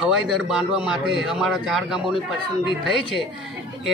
હવાઈ દર બાંધવા માટે અમારા ચાર ગામોની પસંદગી થઈ છે.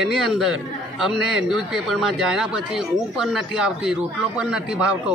એની અંદર અમને ન્યૂઝપેપરમાં જાણ્યા પછી હું પણ નથી આવતી, રોટલો પણ નથી ભાવતો.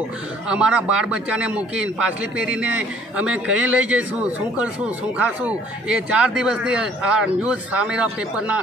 અમારા બાળ બચ્ચાને મૂકીને પાછલી પેઢીને અમે કઈ લઈ જઈશું, શું કરશું, શું ખાશું, એ ચાર દિવસથી આ ન્યૂઝ સામેરા પેપરના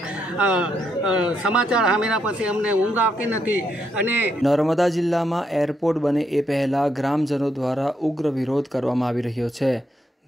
સમાચાર સામેરા પછી અમને ઊંઘ આવતી નથી. અને નર્મદા જિલ્લામાં એરપોર્ટ બને એ પહેલાં ગ્રામજનો દ્વારા ઉગ્ર વિરોધ કરવામાં આવી રહ્યો છે.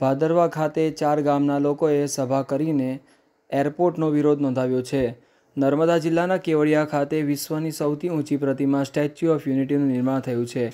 ભાદરવા ખાતે ચાર ગામના લોકોએ સભા કરીને એરપોર્ટનો વિરોધ નોંધાવ્યો છે. નર્મદા જિલ્લાના કેવડિયા ખાતે વિશ્વની સૌથી ઊંચી પ્રતિમા સ્ટેચ્યુ ઓફ યુનિટીનું નિર્માણ થયું છે.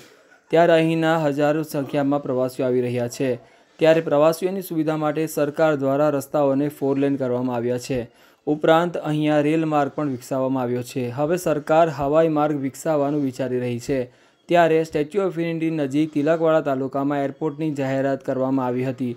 ત્યારે અહીંના હજારો સંખ્યામાં પ્રવાસીઓ આવી રહ્યા છે. ત્યારે પ્રવાસીઓની સુવિધા માટે સરકાર દ્વારા રસ્તાઓને ફોર લેન કરવામાં આવ્યા છે. ઉપરાંત અહીંયા રેલ માર્ગ પણ વિકસાવવામાં આવ્યો છે. હવે સરકાર હવાઈ માર્ગ વિકસાવવાનું વિચારી રહી છે. ત્યારે સ્ટેચ્યુ ઓફ યુનિટી નજીક તિલકવાડા તાલુકામાં એરપોર્ટની જાહેરાત કરવામાં આવી હતી.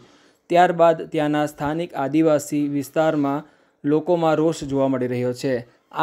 ત્યારબાદ ત્યાંના સ્થાનિક આદિવાસી વિસ્તારમાં લોકોમાં રોષ જોવા મળી રહ્યો છે.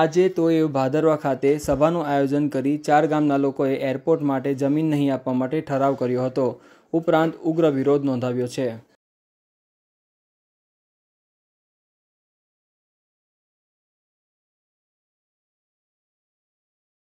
આજે તોએ ભાદરવા ખાતે સભાનું આયોજન કરી ચાર ગામના લોકોએ એરપોર્ટ માટે જમીન નહીં આપવા માટે ઠરાવ કર્યો હતો. ઉપરાંત ઉગ્ર વિરોધ નોંધાવ્યો છે.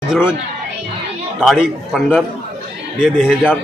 રોજ તારીખ પંદર બે બે હજાર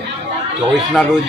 ચોવીસના રોજ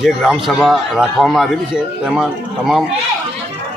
જે ગ્રામસભા રાખવામાં આવેલી છે, તેમાં તમામ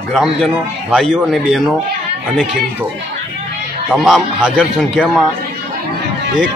ગ્રામજનો, ભાઈઓ અને બહેનો અને ખેડૂતો તમામ હાજર સંખ્યામાં એક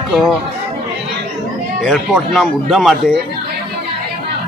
એરપોર્ટના મુદ્દા માટે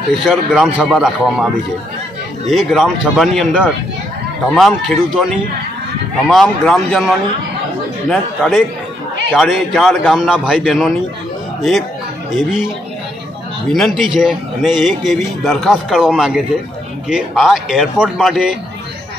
સ્પેશિયલ ગ્રામસભા રાખવામાં આવી છે. એ ગ્રામસભાની અંદર તમામ ખેડૂતોની, તમામ ગ્રામજનોની ને દરેક ચારે ચાર ગામના ભાઈ બહેનોની એક એવી વિનંતી છે અને એક એવી દરખાસ્ત કરવા માંગે છે કે આ એરપોર્ટ માટે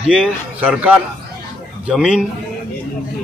જે સરકાર જમીન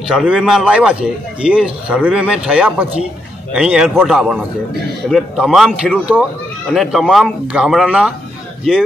સર્વેમાં લાવ્યા છે, એ સર્વેમાં થયા પછી અહીં એરપોર્ટ આવવાનો છે. એટલે તમામ ખેડૂતો અને તમામ ગામડાના જે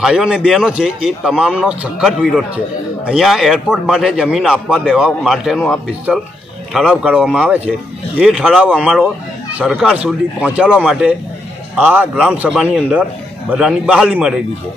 ભાઈઓ અને બહેનો છે, એ તમામનો સખત વિરોધ છે. અહીંયા એરપોર્ટ માટે જમીન આપવા દેવા માટેનું આ પિસ્તલ ઠરાવ કરવામાં આવે છે. એ ઠરાવ અમારો સરકાર સુધી પહોંચાડવા માટે આ ગ્રામસભાની અંદર બધાની બહાલી મળેલી છે.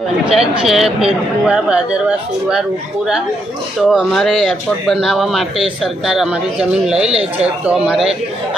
પંચાયત છે ભેરપુરા ભાદરવા, સુરવા, રૂપપુરા, તો અમારે એરપોર્ટ બનાવવા માટે સરકાર અમારી જમીન લઈ લે છે, તો અમારે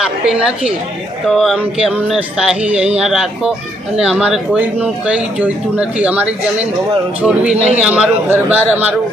આપતી નથી. તો આમ કે અમને સ્થાહી અહીંયા રાખો અને અમારે કોઈનું કંઈ જોઈતું નથી. અમારી જમીન છોડવી નહીં, અમારું ઘરબાર અમારું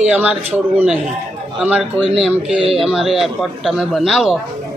એ અમારે છોડવું નહીં. અમારે કોઈને એમ કે અમારે એરપોર્ટ તમે બનાવો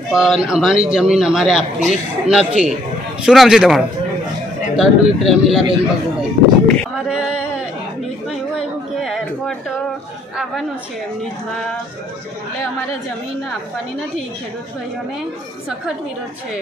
પણ અમારી જમીન અમારે આપવી નથી. શું નામ છે તમારું? તડવી પ્રેમીલાબેન ભગુભાઈ. અમારે ન્યૂઝમાં એવું આવ્યું કે એરપોર્ટ આવવાનું છે ન્યૂઝમાં એટલે અમારે જમીન આપવાની નથી. ખેડૂત ભાઈઓને સખત વિરોધ છે.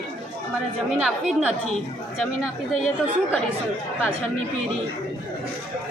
અમારે જમીન આપવી જ નથી. જમીન આપી દઈએ તો શું કરીશું? પાછળની પેઢી.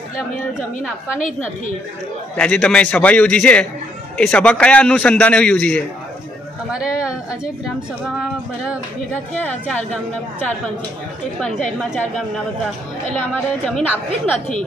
એટલે અમે જમીન આપવાની જ નથી. આજે તમે સભા યોજી છે? એ સભા કયા અનુસંધાને યોજી છે? અમારે આજે ગ્રામ સભામાં બધા ભેગા થયા ચાર ગામના ચાર પંચાયત એક પંચાયતમાં ચાર ગામના બધા. એટલે અમારે જમીન આપવી જ નથી.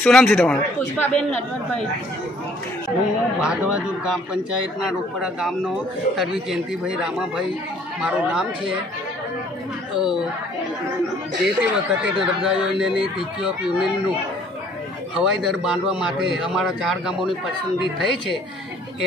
શું નામ છે તમારું? પુષ્પાબેન નટવરભાઈ. હું ભાદવાજુ ગ્રામ પંચાયતના રોપડા ગામનો તરવી જયંતિભાઈ રામાભાઈ. મારું નામ છે જે તે વખતે નર્મદા યોજનાની ટીચી ઓફ યુનિયનનું હવાઈ દર બાંધવા માટે અમારા ચાર ગામોની પસંદગી થઈ છે.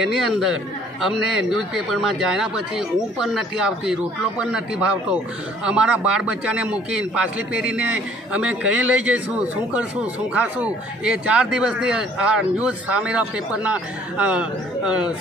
એની અંદર અમને ન્યૂઝપેપરમાં જાણ્યા પછી હું પણ નથી આવતી, રોટલો પણ નથી ભાવતો. અમારા બાળ બચ્ચાને મૂકીને પાછલી પેઢીને અમે કઈ લઈ જઈશું, શું કરશું, શું ખાશું, એ ચાર દિવસથી આ ન્યૂઝ સામેરા પેપરના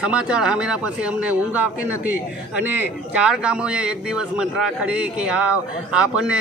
સમાચાર સામેના પછી અમને ઊંઘ આવતી નથી. અને ચાર ગામોએ એક દિવસ મંત્રા કરી કે આ, આપણને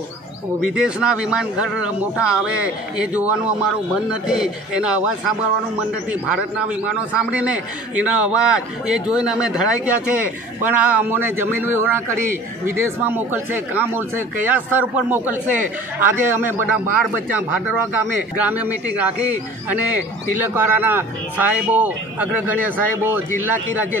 વિદેશના વિમાન ઘર મોટા આવે, એ જોવાનું અમારું મન નથી. એના અવાજ સાંભળવાનું મન નથી. ભારતના વિમાનો સાંભળીને એના અવાજ, એ જોઈને અમે ધડાઈ ગયા છે. પણ આ અમોને જમીન વિહોણા કરી વિદેશમાં મોકલશે કાં મોકલશે, કયા સ્તર ઉપર મોકલશે? આજે અમે બધા બાળ બચ્ચા ભાદરવા ગામે ગ્રામ્ય મિટિંગ રાખી અને તિલકવાળાના સાહેબો, અગ્રગણ્ય સાહેબો, જિલ્લા કી રાજ્ય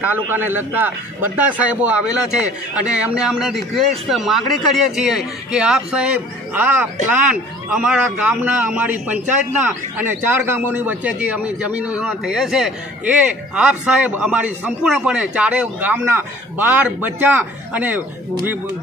તાલુકાને લગતા બધા સાહેબો આવેલા છે. અને એમને અમને રિક્વેસ્ટ માગણી કરીએ છીએ કે આપ સાહેબ, આ પ્લાન અમારા ગામના, અમારી પંચાયતના અને ચાર ગામોની વચ્ચે જે અમે જમીનો થયા છે, એ આપ સાહેબ અમારી સંપૂર્ણપણે ચારે ગામના બાર બચ્ચા અને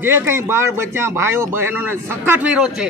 જે કંઈ બાર બચ્ચા, ભાઈઓ, બહેનોને સખત વિરોધ છે.